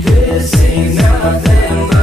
This ain't nothing but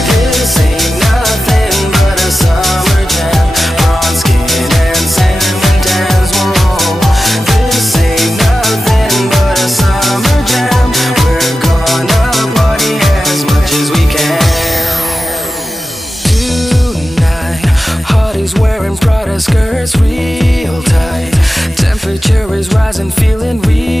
Wearing Prada skirts real tight. Temperature is rising, feeling real.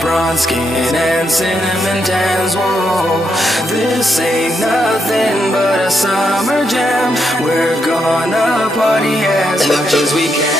Bronze skin and cinnamon tans. Whoa, this ain't nothing but a summer jam. We're gonna party as much as we can.